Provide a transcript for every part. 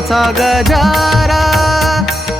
नामाचा गजारा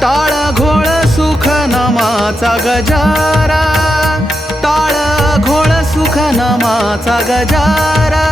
टाळ घोळ सुख नामाचा गजारा टाळ घोळ सुख नामाचा गजारा.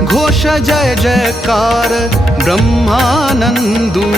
घोष जय जयकार ब्रह्मानंदू.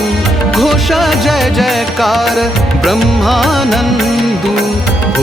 घोष जय जयकार ब्रह्मानंदू.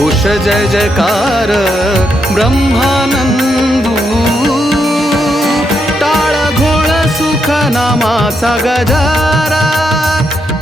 घोष जय जयकार ब्रह्मानंद. नामाचा गजारा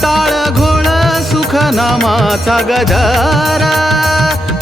टाळ घोळ सुख नामाचा गजारा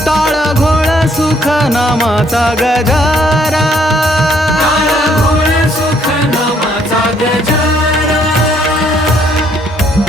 टाळ घोळ सुख नामाचा गजारा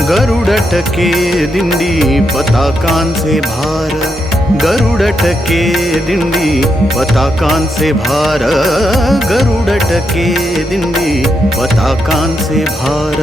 गरुड टके दिंडी पताकांचे भार गरुड के दिंडी पताकांचे भार। गरुड के दिंडी पताकांचे भार।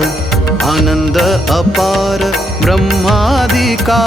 आनंद अपार ब्रह्मादिका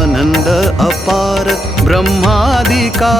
आनंद अपार ब्रह्मादिका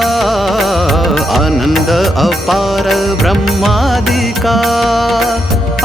आनंद अपार ब्रह्मादिका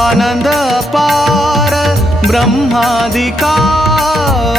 आनंद अपार ब्रह्मादिका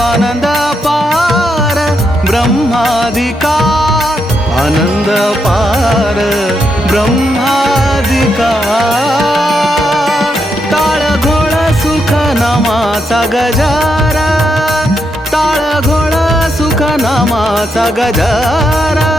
आनंद अपार ब्रह्मादिका आनंद पार ब्रह्मादिका टाळ घोळ सुख नामाचा गजारा. टाळ घोळ सुख नामाचा गजारा.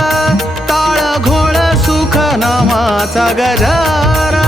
टाळ घोळ सुख नामाचा गजारा.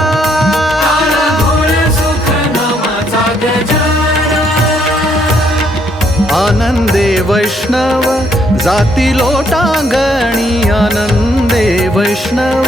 आनंदे वैष्णव जाती लोटांगणी आनंदे वैष्णव.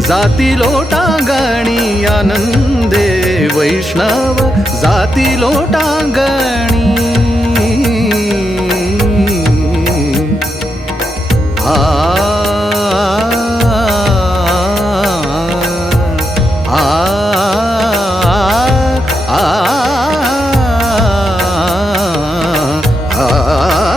जाती लोटांगणी आनंदे वैष्णव. जाती लोटांगणी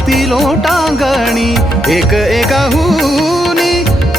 जाती लोटांगणी एक एकाहुनी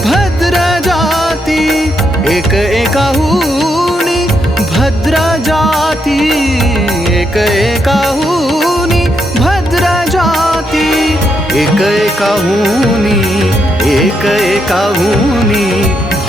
भद्र जाती एक एकाहुनी भद्र जाती एक एकाहुनी भद्र जाती एक एकाहुनी एक एकाहुनी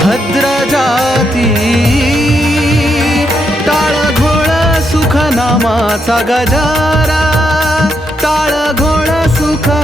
भद्र जाती. टाळ घोळ सुख नामाचा गजारा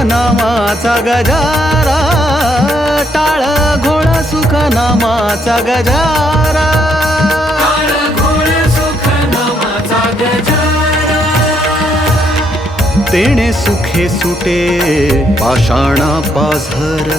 नामाचा गजारा टाळ घोळ सुख नामाचा गजारा. तेणे सुखे सुटे पाषाणा पाझर.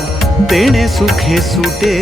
तेणे सुखे सुटे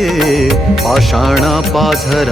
पाषाणा पाझर.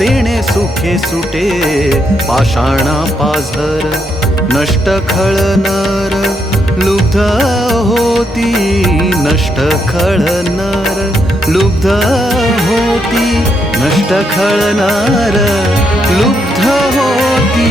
तेणे सुखे सुटे पाषाणा पाझर. नष्ट खळ नर लुब्ध होती नष्ट खळणार लुब्ध होती नष्ट खळणार लुब्ध होती.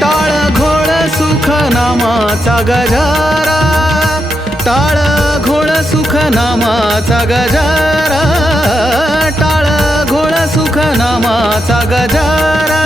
टाळ घोळ सुख नामाचा गजारा टाळ घोळ सुख नामाचा गजारा टाळ घोळ सुख नामाचा गजारा.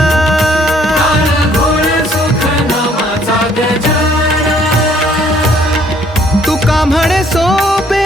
म्हणे सोपे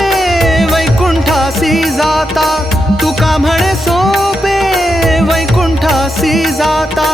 वैकुंठासी जाता. तुका म्हणे सोपे वैकुंठासी जाता.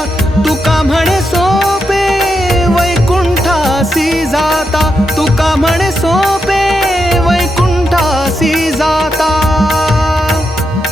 तुका म्हणे सोपे वैकुंठासी जाता. तुका म्हणे सोपे वैकुंठासी जाता.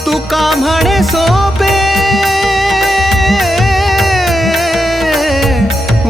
तुका म्हणे सोपे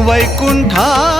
वैकुंठा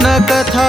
कृष्णकथा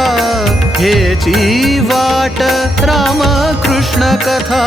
रामकृष्ण कथा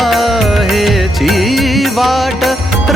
रामकृष्णकथा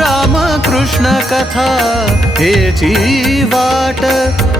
राम कृष्ण रामकृष्णकथा हे वाट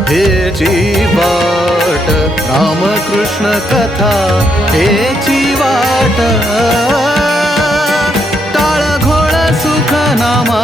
हे वाट रामकृष्णकथा कथा हेटालघोळ सुख नामा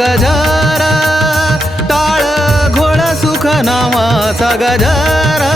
गजरा नामाचा गजारा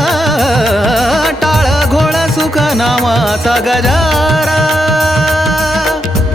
टाळ घोळ सुख नामाचा गजारा.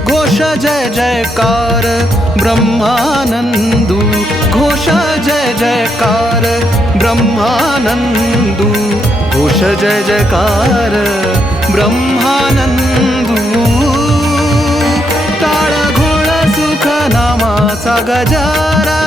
घोष जय जयकार ब्रह्मानंदू. घोष जय जयकार ब्रह्मानंदू. घोष जय जयकार ब्रह्मानंदू. टाळ घोळ सुख नामाचा गजारा.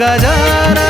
गजारा